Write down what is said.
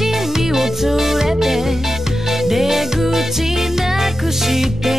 を連れて出口なくして